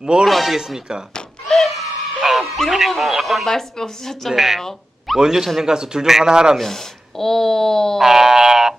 뭐로 하시겠습니까? 어, 이런 건뭐 어, 말씀 없으셨잖아요. 원유 찬양 가수 둘 중 하나 하라면 어... 어,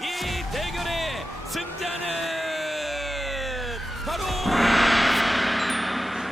이 대결의 승자는 바로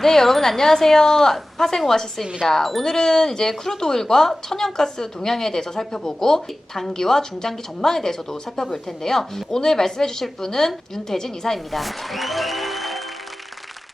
네, 여러분 안녕하세요. 파생 오아시스입니다. 오늘은 이제 크루드 오일과 천연가스 동향에 대해서 살펴보고 단기와 중장기 전망에 대해서도 살펴볼 텐데요. 오늘 말씀해 주실 분은 윤태진 이사입니다.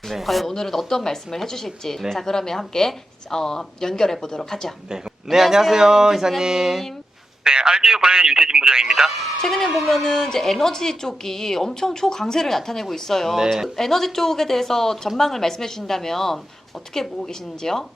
네. 과연 오늘은 어떤 말씀을 해 주실지 네. 자, 그러면 함께 어, 연결해 보도록 하죠. 네, 네 안녕하세요 이사님. 이사님. 네, RGU 브레인 윤태진 부장입니다. 최근에 보면은 이제 에너지 쪽이 엄청 초강세를 나타내고 있어요. 네. 저- 에너지 쪽에 대해서 전망을 말씀해 주신다면 어떻게 보고 계시는지요?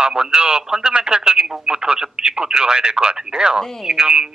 아, 먼저 펀더멘탈적인 부분부터 좀 짚고 들어가야 될 것 같은데요. 네. 지금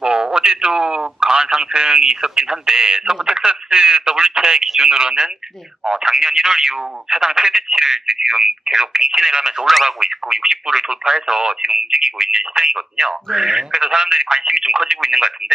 뭐 어제도 강한 상승이 있었긴 한데 서부 네. 텍사스 WTI 기준으로는 네. 어, 작년 1월 이후 사상 최대치를 지금 계속 갱신해가면서 올라가고 있고 60불을 돌파해서 지금 움직이고 있는 시장이거든요. 네. 그래서 사람들이 관심이 좀 커지고 있는 것 같은데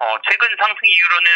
어, 최근 상승 이후로는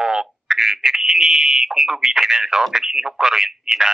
어, 그 백신이 공급이 되면서 백신 효과로 인- 인한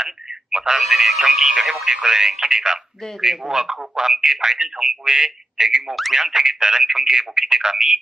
뭐 사람들이 경기가 회복될 거라는 기대감 네, 네, 그리고 네. 그것과 함께 바이든 정부의 대규모 부양책에 따른 경기 회복 기대감이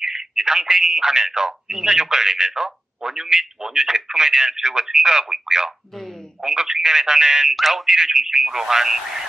상생하면서 네. 시너지 효과를 내면서 원유 및 원유 제품에 대한 수요가 증가하고 있고요. 네. 공급 측면에서는 사우디를 중심으로 한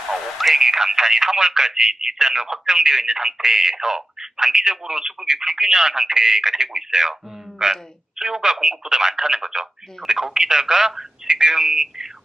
어, 오펙의 감산이 3월까지 일단은 확정되어 있는 상태에서 단기적으로 수급이 불균형한 상태가 되고 있어요. 음, 그러니까 네. 수요가 공급보다 많다는 거죠. 네. 근데 거기다가 지금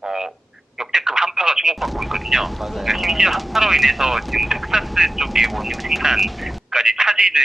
어, 역대급 한파가 주목받고 있거든요. 맞아요. 심지어 한파로 인해서 지금 텍사스 쪽의 원유 생산까지 차질을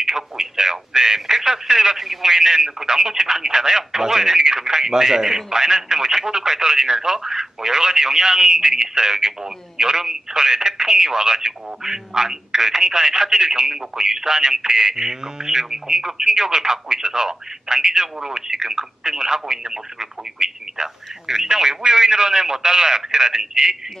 겪고 있어요. 네, 텍사스 같은 경우에는 그 남부지방이잖아요. 더워야 맞아요. 되는 게 정상인데 맞아요. 마이너스 뭐 15도까지 떨어지면서 뭐 여러 가지 영향들이 있어요. 이게 뭐 네. 여름철에 태풍이 와가지고 음, 안, 그 생산에 차질을 겪는 것과 유사한 형태의 그 음. 지금 공급 충격을 받고 있어서 단기적으로 지금 급등을 하고 있는 모습을 보이고 있습니다. 그리고 시장 외부 요인으로는 뭐 달러 약세라든지 네.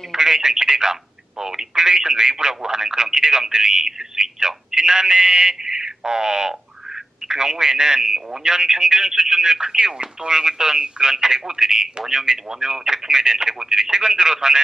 인플레이션 기대감, 뭐 리플레이션 웨이브라고 하는 그런 기대감들이 있을 수 있죠. 지난해 어, 그 경우에는 5년 평균 수준을 크게 웃돌던 그런 재고들이 원유 및 원유 제품에 대한 재고들이 최근 들어서는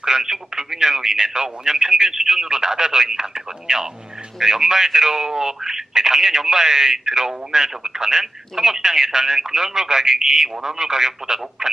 그런 수급 불균형으로 인해서 5년 평균 수준으로 낮아져 있는 상태거든요. 음. 네. 연말 들어 작년 연말 들어오면서부터는 네. 선물 시장에서는 근원물 가격이 원화물 가격보다 높은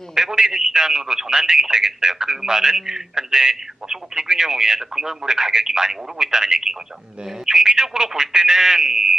네. 백오데이즈 시장으로 전환되기 시작했어요. 그 말은 음, 현재 뭐 수급 불균형으로 인해서 근원물의 가격이 많이 오르고 있다는 얘기인 거죠. 네. 중기적으로 볼 때는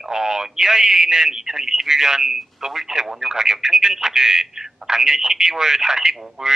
어, EIA는 2021년 WTI 원유 가격 평균치를 작년 12월 45불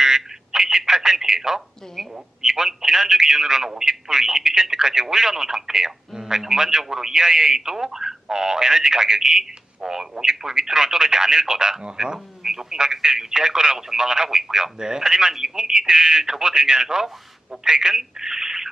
78센트에서 네. 이번 지난주 기준으로는 50불 21센트까지 올려놓은 상태예요. 음, 그러니까 전반적으로 EIA도 어, 에너지 가격이 어, 50불 밑으로는 떨어지지 않을 거다. 그래서 음, 좀 높은 가격대를 유지할 거라고 전망을 하고 있고요. 네. 하지만 2분기들 접어들면서 오펙은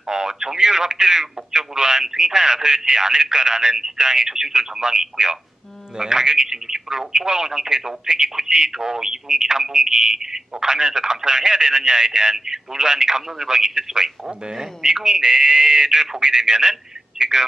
어, 점유율 확대를 목적으로 한 증산에 나서지 않을까라는 시장의 조심스러운 전망이 있고요. 음, 네. 가격이 지금 60%를 초과온 상태에서 오펙이 굳이 더 2분기, 3분기 뭐 가면서 감산을 해야 되느냐에 대한 논란이 감론을박이 있을 수가 있고 네. 미국 내를 보게 되면은 지금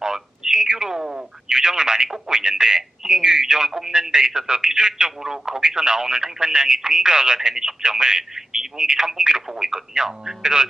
어, 신규로 유정을 많이 꼽고 있는데 신규 네. 유정을 꼽는 데 있어서 기술적으로 거기서 나오는 생산량이 증가가 되는 시점을 2분기, 3분기로 보고 있거든요. 어. 그래서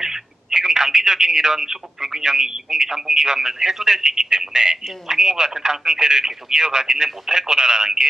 지금 단기적인 이런 수급 불균형이 2분기, 3분기 가면서 해소될 수 있기 때문에 네. 지금 같은 상승세를 계속 이어가지는 못할 거라는 게.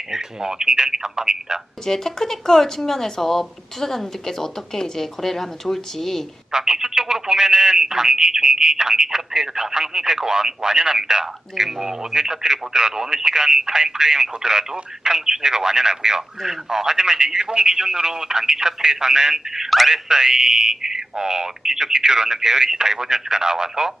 어, 중장기 전망입니다. 이제 테크니컬 측면에서 투자자님들께서 어떻게 이제 거래를 하면 좋을지 자, 기술적으로 보면은 단기, 중기, 장기 차트에서 다 상승세가 완, 완연합니다. 네. 그뭐 어느 차트를 보더라도 어느 시간 타임 프레임 보더라도 상승 추세가 완연하고요. 네. 어, 하지만 이제 일본 기준으로 단기 차트에서는 RSI 어, 기초 지표 로는 베어리시 다이버전스가 나와서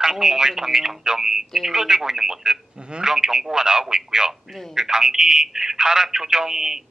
상승 오, 모멘텀이 그러네요. 점점 네. 줄어들고 있는 모습 음흠. 그런 경고가 나오고 있고요. 네. 그 단기 하락 조정을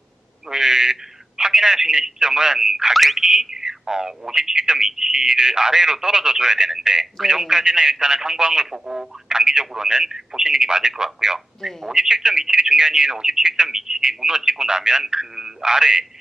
확인할 수 있는 시점은 가격이 어, 57.27을 아래로 떨어져 줘야 되는데 그 네. 전까지는 일단은 상광을 보고 단기적으로는 보시는 게 맞을 것 같고요. 네. 57.27이 중요한 이유는 57.27이 무너지고 나면 그 아래 이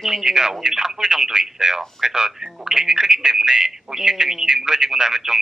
제 네, 지지가 네, 네. 53불 정도 있어요. 그래서 어. 그 갭이 크기 때문에 57.27이 무너지고 나면 좀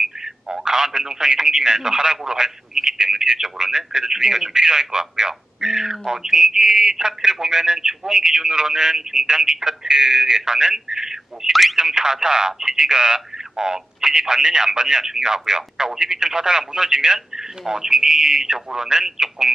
어, 강한 변동성이 생기면서 음. 하락으로 할 수 있기 때문에 기술적으로는 그래서 주의가 네. 좀 필요할 것 같고요. 음. 어, 중기 차트를 보면은 주봉 기준으로는 중장기 차트에서는 51.44 지지가 어, 지지 받느냐 안 받느냐 중요하고요. 그러니까 51.44가 무너지면 네. 어, 중기적으로는 조금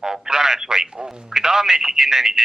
어, 불안할 수가 있고 음. 그 다음에 지지는 이제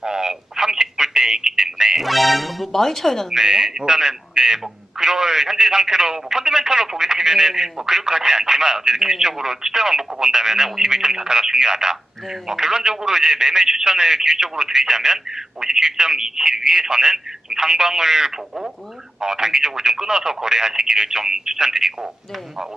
어, 30불대에 있기 때문에 뭐 많이 차이 나는데요? 네 일단은 네, 뭐 그럴 현재 상태로 뭐 펀드멘탈로 보게 되면은 네. 뭐 그럴 것 같지 않지만 어쨌든 네. 기술적으로 숫자만 놓고 본다면은 음. 51.44가 중요하다. 네. 어, 결론적으로 이제 매매 추천을 기술적으로 드리자면 57.27 위에서는 좀 상방을 보고 고 어, 단기적으로 좀 끊어서 거래하시기를 좀 추천드리고 네. 어,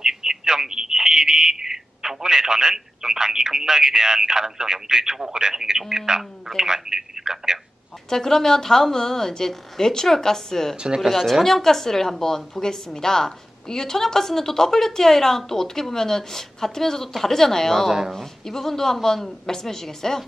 57.27이 부근에서는 좀 단기 급락에 대한 가능성 을 염두에 두고 거래하시는 게 좋겠다 음, 그렇게 네. 말씀드릴 수 있을 것 같아요. 자 그러면 다음은 이제 내추럴 가스 천연가스. 우리가 천연가스를 한번 보겠습니다. 이 천연가스는 또 WTI랑 또 어떻게 보면은 같으면서도 다르잖아요. 맞아요. 이 부분도 한번 말씀해 주시겠어요?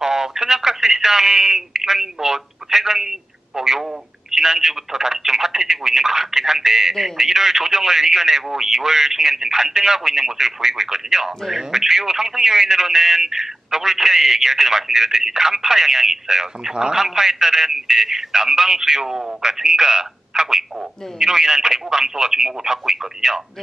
어, 천연가스 시장은 뭐 최근 뭐요 지난주부터 다시 좀 핫해지고 있는 것 같긴 한데 네. 1월 조정을 이겨내고 2월 중에는 지금 반등하고 있는 모습을 보이고 있거든요. 네. 그 주요 상승 요인으로는 WTI 얘기할 때도 말씀드렸듯이 한파 영향이 있어요. 한파. 그 한파에 따른 이제 난방 수요가 증가 하고 있고 네. 이로 인한 재고 감소가 주목을 받고 있거든요. 네.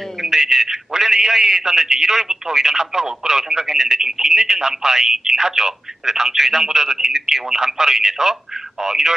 근데 이제 원래는 EIA에서는 이제 1월부터 이런 한파가 올 거라고 생각했는데 좀 뒤늦은 한파이긴 하죠. 그래서 당초 예상보다도 뒤늦게 온 한파로 인해서 어 1월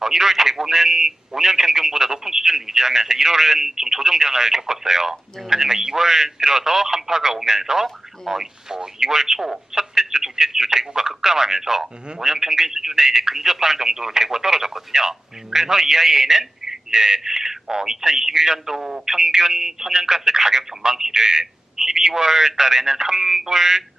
어 1월 재고는 5년 평균보다 높은 수준을 유지하면서 1월은 좀 조정장을 겪었어요. 네. 하지만 2월 들어서 한파가 오면서 네. 어, 뭐 2월 초 첫째 주, 둘째 주 재고가 급감하면서 음흠. 5년 평균 수준에 이제 근접하는 정도로 재고가 떨어졌거든요. 음. 그래서 EIA는 이제 어, 2021년도 평균 천연가스 가격 전망치를 12월 달에는 3불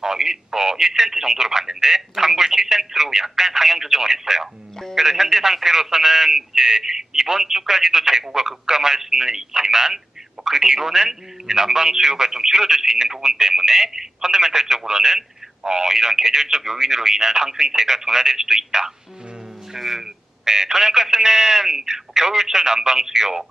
어, 1, 어, 1센트 정도로 봤는데 3불 7센트로 약간 상향 조정을 했어요. 음. 네. 그래서 현재 상태로서는 이제 이번 주까지도 재고가 급감할 수는 있지만 뭐 그 뒤로는 음. 난방 수요가 좀 줄어들 수 있는 부분 때문에 펀더멘탈적으로는 어, 이런 계절적 요인으로 인한 상승세가 둔화될 수도 있다. 음. 그 네, 천연가스는 겨울철 난방 수요,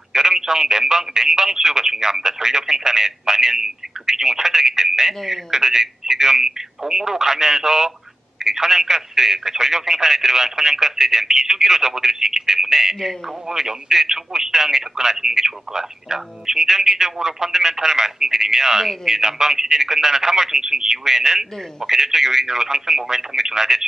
여름철 냉방 냉방 수요가 중요합니다. 전력 생산에 많은 그 비중을 차지하기 때문에 네. 그래서 이제 지금 봄으로 가면서 그 천연가스, 그 전력 생산에 들어가는 천연가스에 대한 비수기로 접어들 수 있기 때문에 네. 그 부분을 염두에 두고 시장에 접근하시는 게 좋을 것 같습니다. 어. 중장기적으로 펀드멘탈을 말씀드리면 네, 네, 이 난방 시즌이 끝나는 3월 중순 이후에는 네. 뭐 계절적 요인으로 상승 모멘텀이 둔화될 수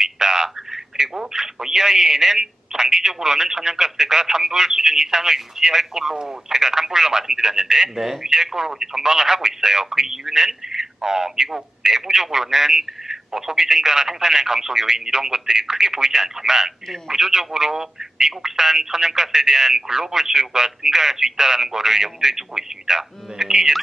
있다. 그리고 뭐 EIA는 장기적으로는 천연가스가 3불 수준 이상을 유지할 걸로 제가 3불로 말씀드렸는데 네. 유지할 걸로 전망을 하고 있어요. 그 이유는 어, 미국 내부적으로는 뭐 소비 증가나 생산량 감소 요인 이런 것들이 크게 보이지 않지만 네. 구조적으로 미국산 천연가스에 대한 글로벌 수요가 증가할 수 있다는 거를 어. 염두에 두고 있습니다. 음. 특히 이제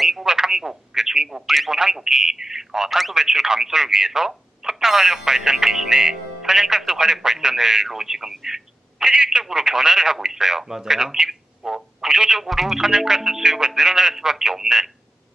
동북아 3국, 그 중국, 일본, 한국이 어, 탄소 배출 감소를 위해서 석탄 화력 발전 대신에 천연가스 화력 발전으로 지금 체질적으로 변화를 하고 있어요. 맞아요. 그래서 기- 뭐 구조적으로 천연가스 수요가 늘어날 수밖에 없는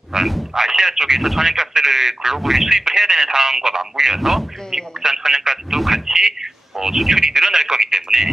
그러니까 아시아 쪽에서 천연가스를 글로벌에 수입을 해야 되는 상황과 맞물려서 네. 미국산 천연가스도 같이 뭐 수출이 늘어날 거기 때문에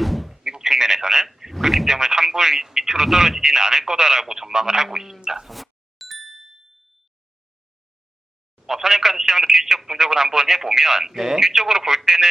미국 측면에서는 그렇기 때문에 3불 밑으로 떨어지지는 않을 거다라고 전망을 하고 음. 있습니다. 어, 천연가스 시장도 기술적 분석을 한번 해보면 네. 기술적으로 볼 때는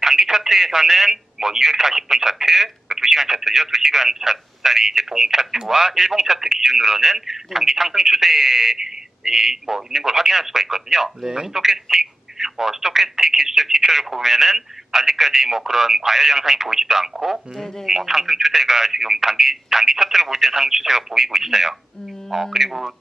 단기 차트에서는 뭐 240분 차트, 2시간 차트죠. 2시간 차짜리 이제 봉 차트와 일봉 차트 기준으로는 네. 단기 상승 추세에 뭐 있는 걸 확인할 수가 있거든요. 네. 스토캐스틱 어, 스토캐스틱 기술적 지표를 보면은 아직까지 뭐 그런 과열 양상이 보이지도 않고 음. 네네. 뭐 상승 추세가 지금 단기 단기 차트를 볼때 상승 추세가 보이고 있어요. 음. 어 그리고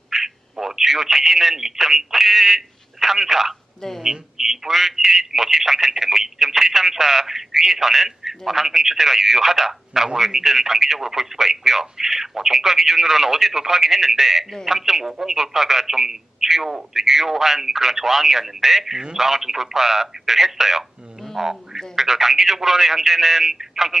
뭐 주요 지지는 2.734 네. 이 2불 7, 뭐 73센트, 뭐2.734 위에서는 네. 어, 상승 추세가 유효하다라고 음. 일단 단기적으로 볼 수가 있고요. 어, 종가 기준으로는 어제 돌파하긴 했는데 네. 3.50 돌파가 좀 주요 유효한 그런 저항이었는데 음. 저항을 좀 돌파를 했어요. 음. 음. 어, 네. 그래서 단기적으로는 현재는 상승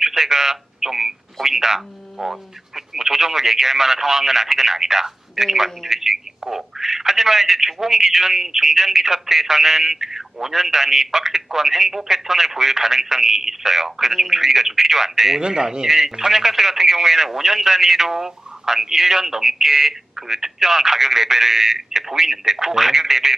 추세가 좀 보인다. 음. 뭐, 구- 뭐 조정을 얘기할 만한 상황은 아직은 아니다. 이렇게 네. 말씀드릴 수 있고 하지만 이제 주봉 기준 중장기 차트에서는 5년 단위 박스권 행보 패턴을 보일 가능성이 있어요. 그래서 좀 음. 주의가 좀 필요한데 5년 단위. 이 천연가스 같은 경우에는 5년 단위로 한 1년 넘게 그 특정한 가격 레벨을 이제 보이는데 그 네. 가격 레벨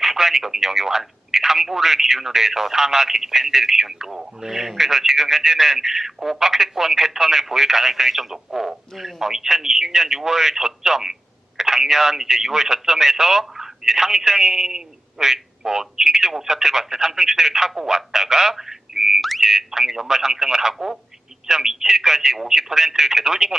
구간이거든요. 요한 3부를 기준으로 해서 상하 기- 밴드를 기준으로. 네. 그래서 지금 현재는 그 박스권 패턴을 보일 가능성이 좀 높고 네. 어, 2020년 6월 저점, 그 작년 이제 6월 저점에서 이제 상승을 뭐 중기적으로 차트를 봤을 때 상승 추세를 타고 왔다가 음, 이제 작년 연말 상승을 하고 2.27까지 50%를 되돌리고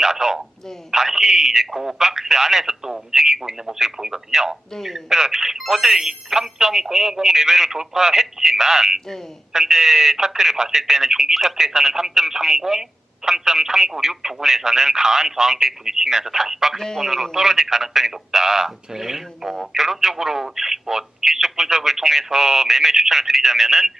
나서 네. 다시 이제 그 박스 안에서 또 움직이고 있는 모습을 보이거든요. 네. 그래서 어제 이3.050 레벨을 돌파했지만 네. 현재 차트를 봤을 때는 중기 차트에서는 3.30, 3.396 부분에서는 강한 저항대에 부딪히면서 다시 박스권으로 네. 떨어질 가능성이 높다. 오케이. 네. 뭐 결론적으로 뭐 기술적 분석을 통해서 매매 추천을 드리자면은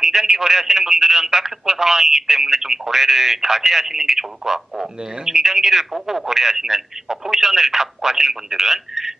중장기 거래하시는 분들은 박스권 상황이기 때문에 좀 거래를 자제하시는 게 좋을 것 같고 네. 중장기를 보고 거래하시는 뭐 포지션을 잡고 하시는 분들은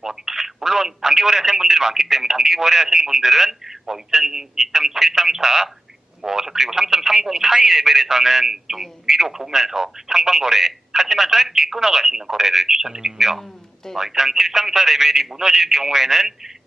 뭐 물론 단기 거래하시는 분들이 많기 때문에 단기 거래하시는 분들은 뭐 2.734 뭐 그리고 3.30 사이 레벨에서는 좀 네. 위로 보면서 상방 거래 하지만 짧게 끊어가시는 거래를 추천드리고요. 음, 네. 어, 일단 734 레벨이 무너질 경우에는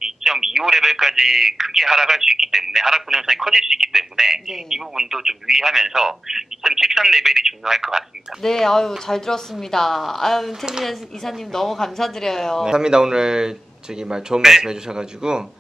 2.25 레벨까지 크게 하락할 수 있기 때문에 하락 분영성이 커질 수 있기 때문에 네. 이 부분도 좀 유의하면서 2.73 레벨이 중요할 것 같습니다. 네, 아유 잘 들었습니다. 아유 윤태진 이사님 너무 감사드려요. 감사합니다. 오늘 저기 말 좋은 말씀 해주셔가지고.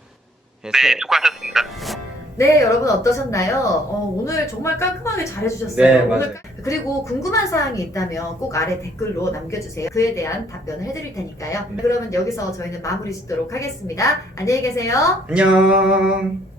예, 네, 새- 수고하셨습니다. 네, 여러분 어떠셨나요? 어, 오늘 정말 깔끔하게 잘해주셨어요. 네, 오늘 맞아요. 깔- 그리고 궁금한 사항이 있다면 꼭 아래 댓글로 남겨주세요. 그에 대한 답변을 해드릴 테니까요. 그러면 여기서 저희는 마무리 짓도록 하겠습니다. 안녕히 계세요. 안녕.